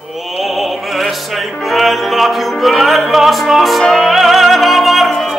Come sei bella, più bella stasera, Marzù.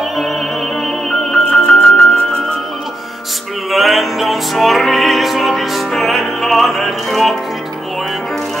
Splende un sorriso di stella negli occhi tuoi blu.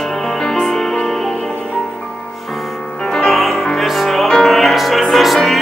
Anche se avesse il destino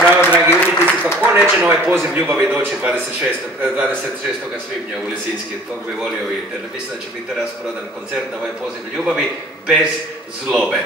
bravo, dragi umjetnici. Pa ko neće na ovaj poziv ljubavi doći 26. eh, 26. svibnja u Lisinski? To bi volio vidjeti. Mislim da će biti rasprodan koncert na ovaj poziv ljubavi bez zlobe.